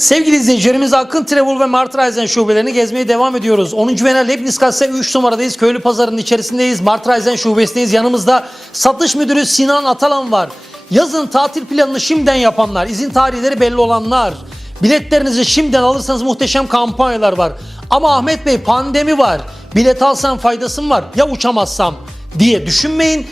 Sevgili izleyicilerimiz Akın Travel ve Mart Reisen şubelerini gezmeye devam ediyoruz. 10. Venel Leibniz Gasse 3 numaradayız. Köylü Pazarı'nın içerisindeyiz. Mart Reisen şubesindeyiz. Yanımızda satış müdürü Sinan Atalan var. Yazın tatil planını şimdiden yapanlar, izin tarihleri belli olanlar, biletlerinizi şimdiden alırsanız muhteşem kampanyalar var. Ama Ahmet Bey pandemi var. Bilet alsam faydası var? Ya uçamazsam diye düşünmeyin.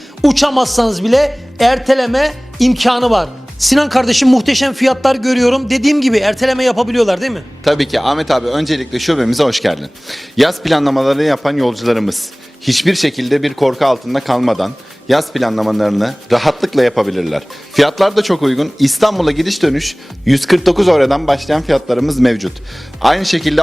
Uçamazsanız bile erteleme imkanı var. Sinan kardeşim muhteşem fiyatlar görüyorum. Dediğim gibi erteleme yapabiliyorlar değil mi? Tabii ki Ahmet abi öncelikle şubemize hoş geldin. Yaz planlamaları yapan yolcularımız hiçbir şekilde bir korku altında kalmadan yaz planlamalarını rahatlıkla yapabilirler. Fiyatlar da çok uygun. İstanbul'a gidiş dönüş 149 eurodan başlayan fiyatlarımız mevcut. Aynı şekilde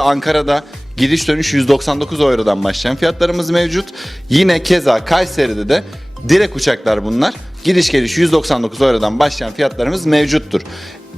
Ankara'da gidiş dönüş 199 eurodan başlayan fiyatlarımız mevcut. Yine keza Kayseri'de de direkt uçaklar bunlar. Gidiş geliş 199 eurodan başlayan fiyatlarımız mevcuttur.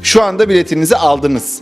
Şu anda biletinizi aldınız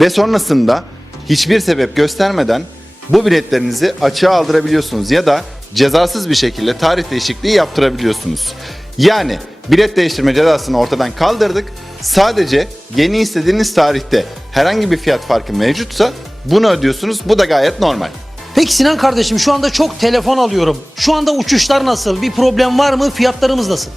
ve sonrasında hiçbir sebep göstermeden bu biletlerinizi açığa aldırabiliyorsunuz ya da cezasız bir şekilde tarih değişikliği yaptırabiliyorsunuz. Yani bilet değiştirme cezasını ortadan kaldırdık. Sadece yeni istediğiniz tarihte herhangi bir fiyat farkı mevcutsa bunu ödüyorsunuz. Bu da gayet normal. Peki Sinan kardeşim şu anda çok telefon alıyorum. Şu anda uçuşlar nasıl? Bir problem var mı? Fiyatlarımız nasıl?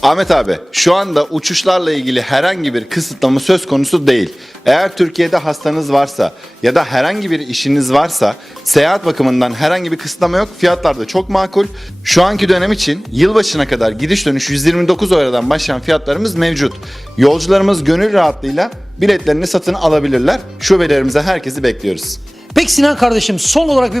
Ahmet abi şu anda uçuşlarla ilgili herhangi bir kısıtlama söz konusu değil. Eğer Türkiye'de hastanız varsa ya da herhangi bir işiniz varsa seyahat bakımından herhangi bir kısıtlama yok. Fiyatlar da çok makul. Şu anki dönem için yılbaşına kadar gidiş dönüş 129 eurodan başlayan fiyatlarımız mevcut. Yolcularımız gönül rahatlığıyla biletlerini satın alabilirler. Şubelerimize herkesi bekliyoruz. Peki Sinan kardeşim son olarak bir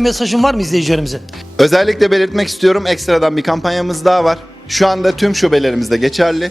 mesajın var mı izleyicilerimize? Özellikle belirtmek istiyorum ekstradan bir kampanyamız daha var. Şu anda tüm şubelerimizde geçerli.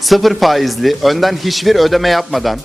Sıfır faizli, önden hiçbir ödeme yapmadan,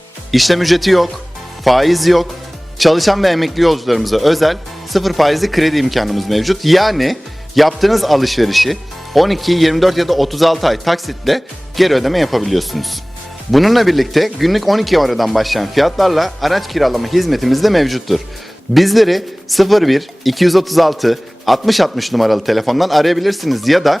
işlem ücreti yok, faiz yok. Çalışan ve emekli yolcularımıza özel sıfır faizli kredi imkanımız mevcut. Yani yaptığınız alışverişi 12, 24 ya da 36 ay taksitle geri ödeme yapabiliyorsunuz. Bununla birlikte günlük 12 eurodan başlayan fiyatlarla araç kiralama hizmetimiz de mevcuttur. Bizleri 01 236 60 60 numaralı telefondan arayabilirsiniz ya da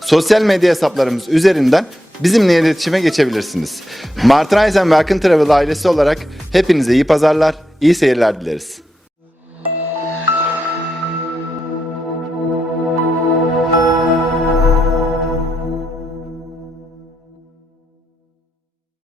sosyal medya hesaplarımız üzerinden bizimle iletişime geçebilirsiniz. Mart Reisen ve Akın Travel ailesi olarak hepinize iyi pazarlar, iyi seyirler dileriz.